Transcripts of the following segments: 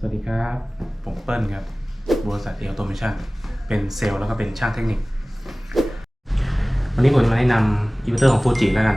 สวัสดีครับ ผมเปิ้ลครับ บริษัทเอลโตเมชันเป็นเซลล์แล้วก็เป็นช่างเทคนิค วันนี้ผมจะมาแนะนำอินเวอร์เตอร์ของฟูจิแล้วกัน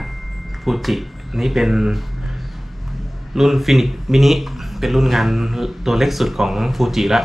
ฟูจิอันนี้เป็นรุ่นฟินิ x มินิเป็นรุ่นงานตัวเล็กสุดของฟูจิละ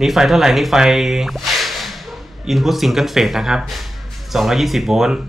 นี่ไฟเท่าไหร่ นี่ไฟ Input Single Phase นะครับ 220 โวลต์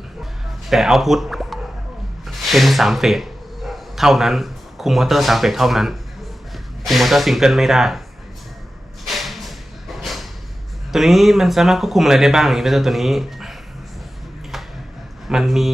แต่ Output เป็น 3 เฟสเท่านั้น คุมมอเตอร์ 3 เฟสเท่านั้น คุมมอเตอร์ซิงเกิลไม่ได้ ตัวนี้มันสามารถควบคุมอะไรได้บ้างอินเวอร์เตอร์ตัวนี้ มันมี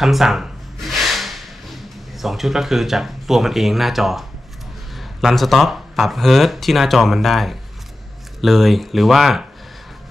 คำสั่งสองชุดก็คือจากตัวมันเองหน้าจอ รันสต็อปปรับเฮิร์ตที่หน้าจอมันได้ เลยหรือว่า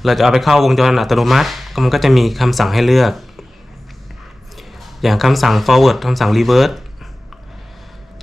เราจะเอาไปเข้าวงจรอัตโนมัติมันก็จะมีคำสั่งให้เลือก อย่างคำสั่ง forward คำสั่ง reverse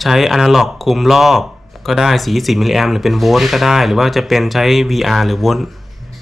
ใช้ analog คุมรอบก็ได้สี4มิลลิแอมหรือเป็นโวลต์ก็ได้ หรือว่าจะเป็นใช้ VR หรือโวลต์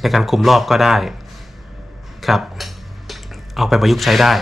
ในการคุมรอบก็ได้ครับ เอาไปประยุกต์ใช้ได้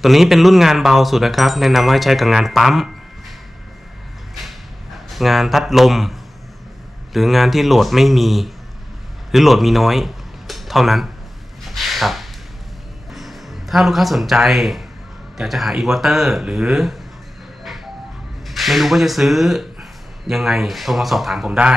ตัวนี้เป็นรุ่นงานเบาสุดนะครับ แนะนำว่าใช้กับงานปั๊ม งานพัดลม หรืองานที่โหลดไม่มี หรือโหลดมีน้อย เท่านั้นครับ ถ้าลูกค้าสนใจอยากจะหาอินเวอร์เตอร์หรือ ไม่รู้ว่าจะซื้อยังไงโทรมาสอบถามผมได้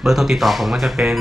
เบอร์โทรติดต่อผมก็จะเป็น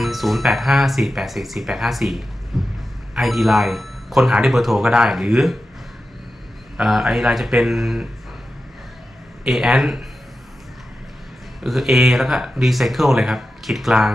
0854844844 ID Line คนหาได้เบอร์โทรก็ได้หรือเอ่อ ID Line จะเป็น AN ก็คือ A แล้วก็ Recycle เลยครับขีดกลาง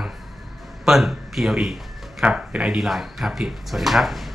เปิ้ล PLE ครับ เป็น ID Line ครับพี่ สวัสดีครับ